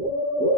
Oh,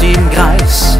die im Kreis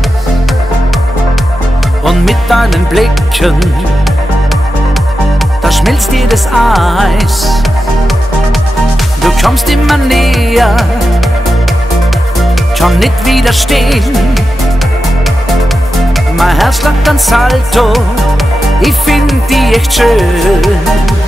und mit deinen Blicken, da schmilzt jedes Eis. Du kommst immer näher, kann nicht widerstehen. Mein Herz schlagt ein Salto, ich find die echt schön.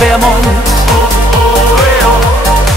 Erdbeermund,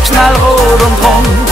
knallrot und rund.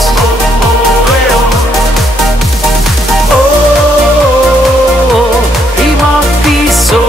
Oh, ich mag dich so,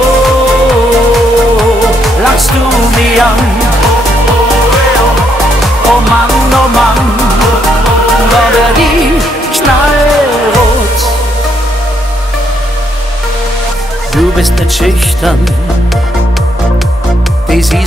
lachst du mich an.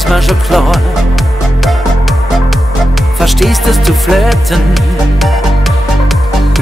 Mir schon klar. Verstehst es zu flirten,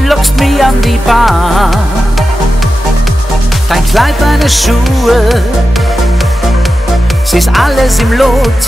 lockst mich an die Bar. Dein Kleid, deine Schuhe, es ist alles im Lot.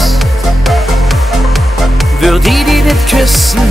Würd ich dich nicht küssen,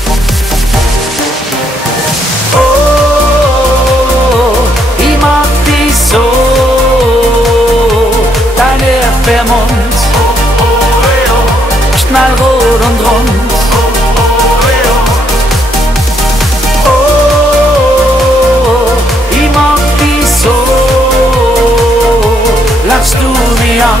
Ozean.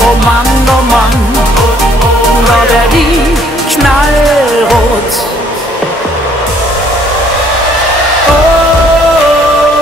Oh Mann, oh Mann, war der die knallrot. Oh,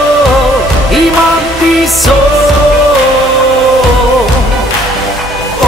oh, ich mag die so. Oh,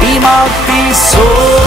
wie mag die so.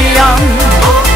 young.